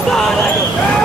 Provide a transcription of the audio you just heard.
Chúng ta lại được